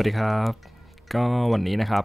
วัสดีครับ ก็วันนี้นะครับ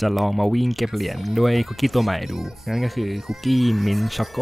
จะลองมาวิ่งเก็บเหรียญด้วยคุกกี้ตัวใหม่ดู นั่นก็คือคุกกี้มินช็อกโก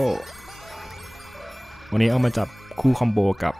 วันนี้เอามาจับคู่คอมโบกับ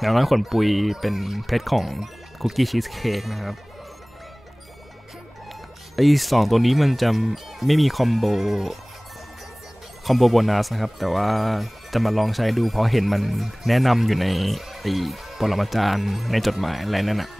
แนวน้อยขนปุยเป็นเพชรของคุกกี้ชีสเค้กนะครับ ไอ้สองตัวนี้มันจะไม่มีคอมโบคอมโบโบนัสนะครับ แต่ว่าจะมาลองใช้ดูเพราะเห็นมันแนะนำอยู่ในไอ ปรมาจารย์ในจดหมายอะไรนั่นน่ะ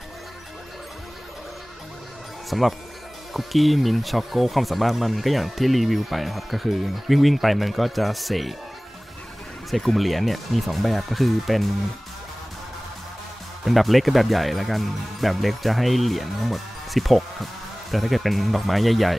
สำหรับคุกกี้มินช็อกโกความสามารถมันก็อย่างที่รีวิวไปนะครับ ก็คือวิ่งวิ่งไปมันก็จะเสกเสกกลุ่มเหรียญเนี่ยมี 2 แบบก็คือเป็น เป็นแบบเล็กกับแบบใหญ่แล้วกันแบบเล็กจะให้เหรียญทั้งหมด 16 ครับ แต่ถ้าเกิดเป็นดอกไม้ใหญ่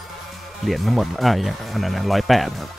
ๆ เหรียญทั้งหมดอ่าอย่างอันนั้นนะร้อยแปดครับ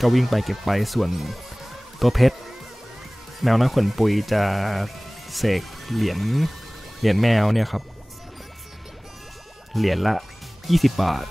ก็วิ่งไปเก็บไปส่วนตัวเพชร แมวน้าขนปุยจะเสกเหรียญเหรียญแมวเนี่ยครับ เหรียญละ 20 บาท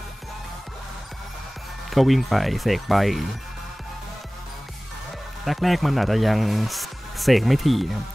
ก็วิ่งไปเสกไปแรกๆมันอาจจะยังเสกไม่ถี่นะครับ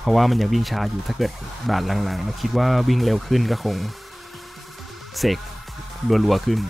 เพราะว่ามันยังวิ่งช้าอยู่ถ้าเกิดด่านหลังๆเราคิดว่าวิ่งเร็วขึ้นก็คงเสกรัวๆขึ้น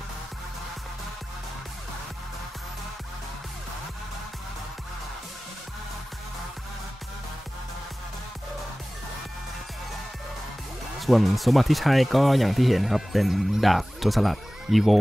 ส่วนสมบัติที่ใช้ก็อย่างที่เห็นครับเป็นดาบโจรสลัด EVO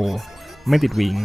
ไม่ติดวิง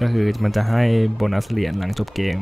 ก็คือมันจะให้โบนัสเหรียญหลังจบเกม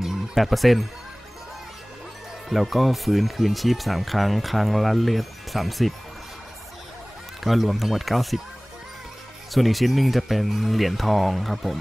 8%แล้วก็ฟื้นคืนชีพ 3 ครั้ง ครั้งละเลือด 30 ก็รวมทั้งหมด 90 ส่วนอีกชิ้นหนึ่งจะเป็นเหรียญทองครับผม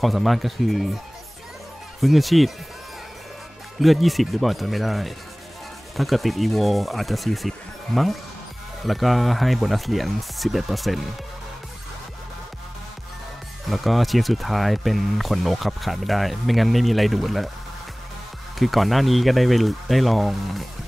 ความสามารถก็คือ ฟื้นคืนชีพ เลือด 20 หรือเปล่าจะไม่ได้ ถ้าเกิดติด EVO อาจจะ 40 มั้ง แล้วก็ให้โบนัสเหรียญ 11%แล้วก็ชิ้นสุดท้ายเป็นขนนกครับขาดไม่ได้ ไม่งั้นไม่มีอะไรดูดแล้ว คือก่อนหน้านี้ก็ได้ไปได้ลอง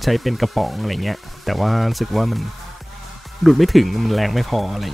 ใช้เป็นกระป๋องอะไรเงี้ย แต่ว่ารู้สึกว่ามันดูดไม่ถึงมันแรงไม่พออะไร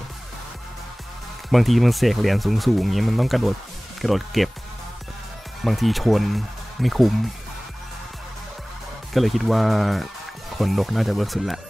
บางทีมันเสกเหรียญสูงๆอย่างเงี้ยมันต้องกระโดดกระโดดเก็บ บางทีชนไม่คุ้ม ก็เลยคิดว่าขนนกน่าจะเวิร์กสุดแหละ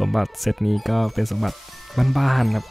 สมบัติเซตนี้ก็เป็นสมบัติบ้านๆครับ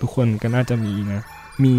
ทุกคนก็น่าจะมีนะ มี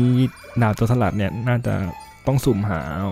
ดาบตัวสลัดเนี่ยน่าจะต้องสุ่มหาเอา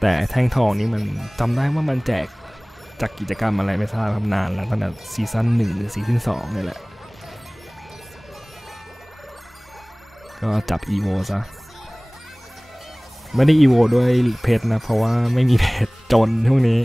แต่แท่งทองนี้มันจำได้ว่ามันแจกจากกิจกรรมอะไรไม่ทราบครับนานแล้วตั้งแต่ซีซั่นหนึ่งหรือซีซั่นสองนี่แหละ ก็จับอีโวซะไม่ได้อีโวด้วยเพชรนะ เพราะว่าไม่มีเพชรจนช่วงนี้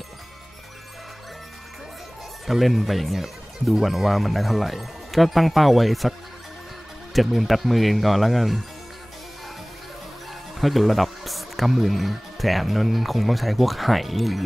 ก็เล่นไปอย่างเงี้ยดูก่อนว่ามันได้เท่าไหร่ ก็ตั้งเป้าไว้สักเจ็ดหมื่นแปดหมื่นก่อนแล้วกันถ้าเกิดระดับเก้าหมื่นแสนนั้นคงต้องใช้พวกไหหรือ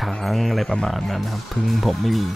ช้างอะไรประมาณนั้นนะครับ พึ่งผมไม่มี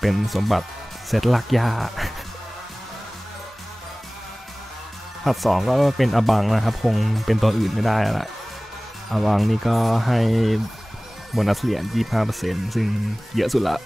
เป็นสมบัติเซตลักยาผัดสองก็เป็นอบังนะครับ คงเป็นตัวอื่นไม่ได้แล้วละอบังนี่ก็ให้ โบนัสเหรียญ25%ซึ่งเยอะสุดละ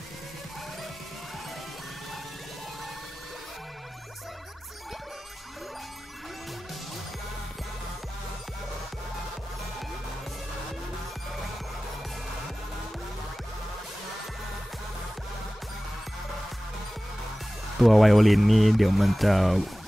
ตัวไวโอลินนี่เดี๋ยวมันจะ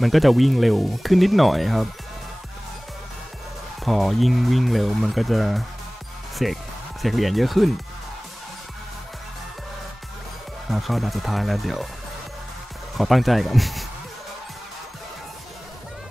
มันก็จะวิ่งเร็วขึ้นนิดหน่อยครับ พอยิ่งวิ่งเร็วมันก็จะเสก เสกเหรียญเยอะขึ้นมาเข้าด่านสุดท้ายแล้วเดี๋ยว ขอตั้งใจก่อน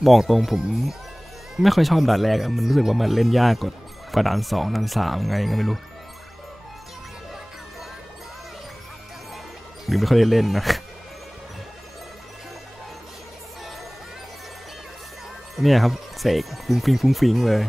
บอกตรงผมไม่ค่อยชอบด่านแรกอะมันรู้สึกว่ามันเล่นยากกว่ากว่าด่านสองด่านสามไงก็ไม่รู้หรือไม่ค่อยได้เล่นนะเนี่ยครับเสกฟุ้งฟิงฟุ้งฟิงเลย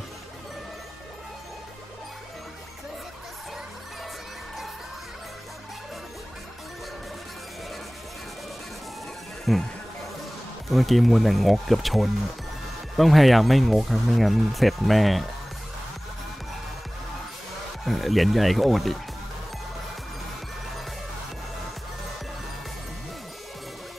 เมื่อกี้มวนแต่งกเกือบชน ต้องพยายามไม่งกครับไม่งั้นเสร็จแม่เหรียญใหญ่ก็อดอีก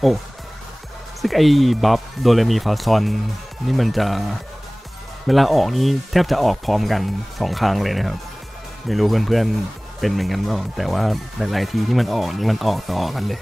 โอ้ซึ่งไอ้บัฟโดเรมีฟาซอนนี่มันจะเวลาออกนี่แทบจะออกพร้อมกันสองครั้งเลยนะครับ ไม่รู้เพื่อนๆ เป็นเหมือนกันเปล่าแต่ว่าหลาย ๆ ทีที่มันออกนี่มันออกต่อกันเลย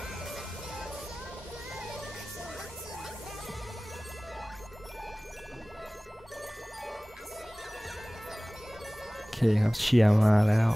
โอเคครับเชียร์มาแล้ว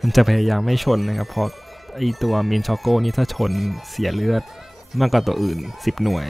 มันจะพยายามไม่ชนนะครับเพราะไอตัวมินช็อกโก้นี่ถ้าชนเสียเลือดมากกว่าตัวอื่น 10 หน่วย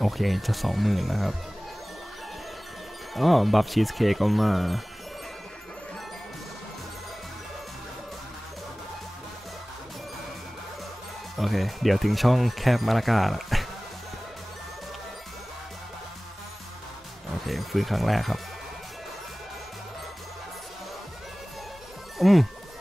โอเคจะสองหมื่นนะครับอ๋อบัฟชีสเค้กก็มาโอเค เดี๋ยวถึงช่องแคบมาลากาละโอเค ฟื้นครั้งแรกครับ อืม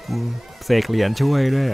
อืมเสกเหรียญช่วยด้วย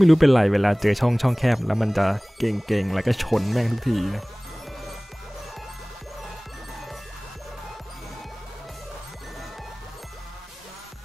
ไม่รู้เป็นไรเวลาเจอช่องช่องแคบ แล้วมันจะเก่งๆแล้วก็ชนแม่งทุกทีนะ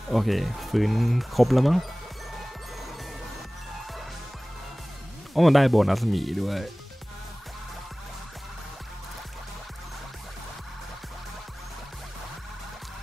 โอเคฟื้นครบแล้วมั้งอ๋อได้โบนัสหมีด้วย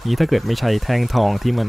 นี้ถ้าเกิดไม่ใช้แท่งทองที่มัน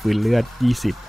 ฟื้นเลือด 20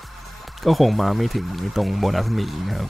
ก็คงมาไม่ถึงตรงโบนัสมีนะครับ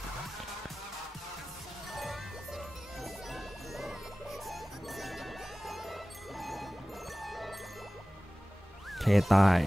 เคตาย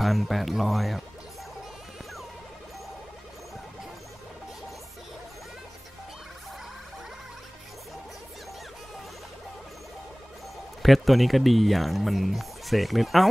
24,800 ครับเพชรตัวนี้ก็ดีอย่างมันเสกเลยเอ้า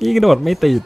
นี่กระโดดไม่ติด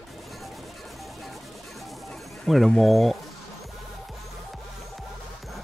เมื่อโม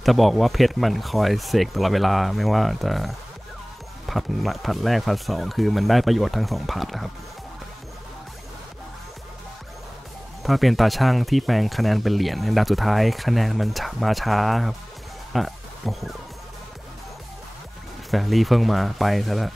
จะบอกว่าเพชรมันคอยเสกตลอดเวลาไม่ว่าจะผัดผัดแรกผัดสองคือมันได้ประโยชน์ทั้งสองผัดนะครับ ถ้าเป็นตาช่างที่แปลงคะแนนเป็นเหรียญในดาบสุดท้ายคะแนนมันมาช้าครับอะโอ้โหแฟรี่เพิ่งมาไปซะแล้ว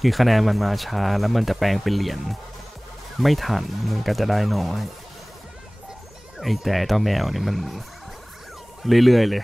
คือคะแนนมันมาช้าแล้วมันจะแปลงเป็นเหรียญไม่ทันมันก็จะได้น้อย ไอแต่เจ้าแมวนี่มันเรื่อยๆเลย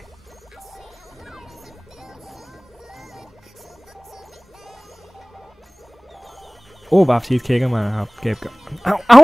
โอ้บาฟชีสเค้กก็มาครับ เก็บกับเอ้าเอ้า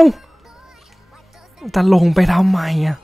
จะลงไปทำไมอะ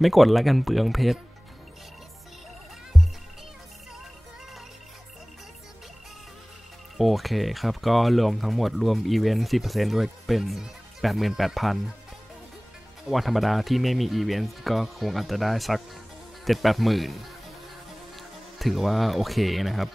ไม่กดแล้วกันเปลืองเพชรโอเคครับ ก็รวมทั้งหมดรวมอีเวนต์10%ด้วยเป็น 88,000 วันธรรมดาที่ไม่มีอีเวนต์ก็คงอาจจะได้สัก7-8หมื่นถือว่าโอเคนะครับ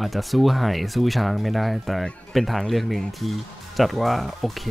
อาจจะสู้ไห่สู้ช้างไม่ได้ แต่เป็นทางเลือกหนึ่งที่จัดว่าโอเค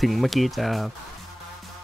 ถึงเมื่อกี้จะ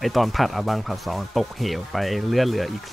ไอตอนผัดอาบังผัดสองตกเหวไปเลือดเหลืออีก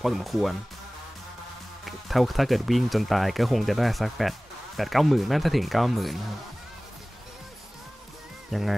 พอสมควร ถ้าถ้าเกิดวิ่งจนตายก็คงจะได้สักแปดแปดเก้าหมื่นน่าจะถึงเก้าหมื่นยังไง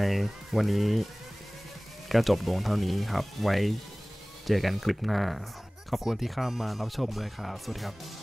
วันนี้ ก็จบลงเท่านี้ครับ ไว้เจอกันคลิปหน้า ขอบคุณที่เข้ามารับชมเลยครับ สวัสดีครับ